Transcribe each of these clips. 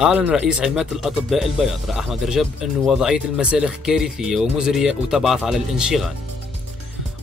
أعلن رئيس عماد الأطباء البياطرة أحمد رجب أن وضعية المسالخ كارثية ومزرية وتبعث على الانشغال.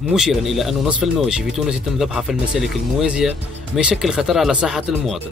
مشيرا إلى أن نصف المواشي في تونس يتم ذبحها في المسالك الموازية ما يشكل خطر على صحة المواطن.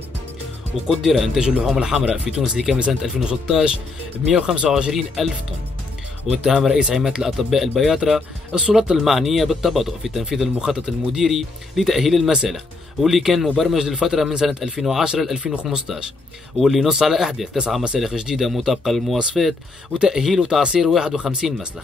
وقدر إنتاج اللحوم الحمراء في تونس لكامل سنة 2016 ب 125 ألف طن. واتهم رئيس عماد الأطباء البياطرة السلطات المعنية بالتباطؤ في تنفيذ المخطط المديري لتأهيل المسالخ واللي كان مبرمج للفترة من سنة 2010 ل 2015 واللي نص على إحداث تسعة مسالخ جديدة مطابقة للمواصفات وتأهيل وتعصير 51 مسلخ.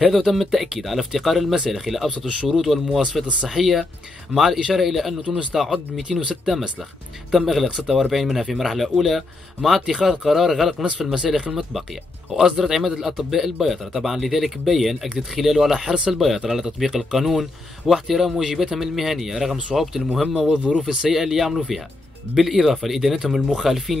هذا وتم التأكيد على افتقار المسالخ إلى أبسط الشروط والمواصفات الصحية مع الإشارة إلى أن تونس تعد 206 مسلخ. تم إغلاق 46 منها في مرحلة أولى مع اتخاذ قرار غلق نصف المسالخ المتبقية. وأصدرت عمادة الأطباء البياطرة. طبعا لذلك بيان أكدت خلاله على حرص البياطرة على تطبيق القانون واحترام واجباتهم المهنية رغم صعوبة المهمة والظروف السيئة اللي يعملوا فيها. بالإضافة لإدانتهم المخالفين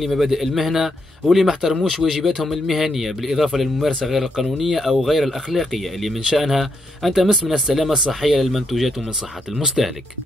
لمبادئ المهنة واللي ما احترموش واجباتهم المهنية بالإضافة للممارسة غير القانونية أو غير الأخلاقية اللي من شأنها أن تمس من السلامة الصحية للمنتوجات ومن صحة المستهلك.